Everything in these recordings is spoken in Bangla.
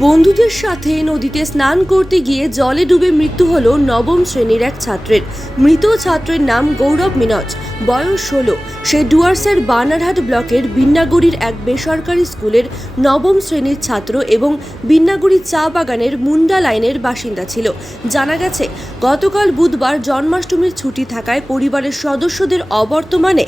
বন্ধুদের সাথে নদীতে স্নান করতে গিয়ে জলে ডুবে মৃত্যু হলো নবম শ্রেণির এক ছাত্রের। মৃত ছাত্রের নাম গৌরব মিনজ। বয়স ষোলো সে ডুয়ার্সের বানারহাট ব্লকের বিন্নাগুড়ির এক বেসরকারি স্কুলের নবম শ্রেণির ছাত্র এবং বিন্নাগুড়ি চা বাগানের মুন্ডা লাইনের বাসিন্দা ছিল। জানা গেছে, গতকাল বুধবার জন্মাষ্টমীর ছুটি থাকায় পরিবারের সদস্যদের অবর্তমানে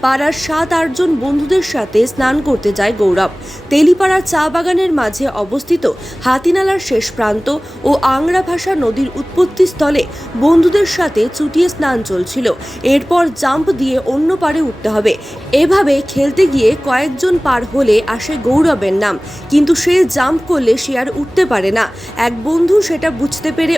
পাড়ার সাত আটজন বন্ধুদের সাথে স্নান করতে যায় গৌরব। তেলিপাড়া চা বাগানের মাঝে অবস্থিত হাতিনালার শেষ প্রান্ত ও আংরা ভাষা নদীর উৎপত্তি স্থলে বন্ধুদের সাথে ছুটিয়ে স্নান চলছিল। এরপর জাম্প দিয়ে অন্য পারে উঠতে হবে। এভাবে খেলতে গিয়ে কয়েকজন পার হলে আসে গৌরবের নাম। কিন্তু সে জাম্প করলে সে আর উঠতে পারে না। এক বন্ধু সেটা বুঝতে পেরে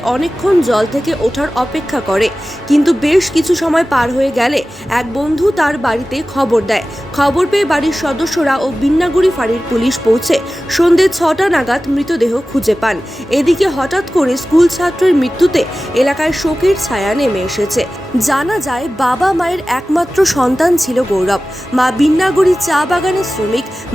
অনেকক্ষণ জল থেকে ওঠার অপেক্ষা করে। কিন্তু বেশ কিছু সময় পার হয়ে গেলে এক বন্ধু তার বাড়িতে খবর দেয়। খবর পেয়ে বাড়ির সদস্যরা ও বিন্নাগুড়ি ফাঁড়ির পুলিশ পৌঁছে। সন্ধে ছটা নাগাদ মৃতদেহ খুঁজে পান। এদিকে হঠাৎ করে স্কুল ছাত্রের মৃত্যুতে এলাকায় শোকের ছায়া নেমে এসেছে। জানা যায় বাবা মায়ের একমাত্র সন্তান ছিল গৌরব। মা বিন্নাগুড়ি চা বাগানের শ্রমিক,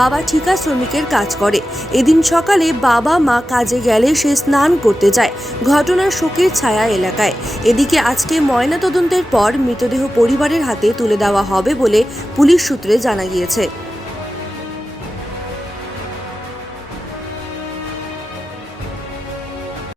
বাবা ঠিকা শ্রমিকের কাজ করে। এদিন সকালে বাবা মা কাজে গেলে সে স্নান করতে যায়, ঘটনার শোকের ছায়া এলাকায়। এদিকে আজকে ময়নাতদন্তের পর মৃতদেহ পরিবারের হাতে তুলে দেওয়া হবে বলে পুলিশ সূত্রে জানা গিয়েছে।